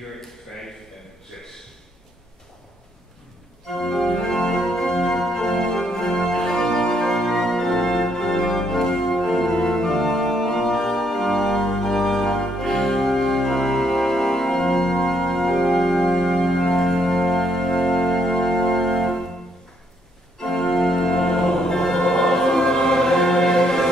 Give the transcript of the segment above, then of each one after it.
4, 5 en 6.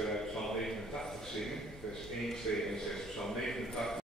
Psalm 89 zingen, dus 1, 2 en 6, Psalm 89.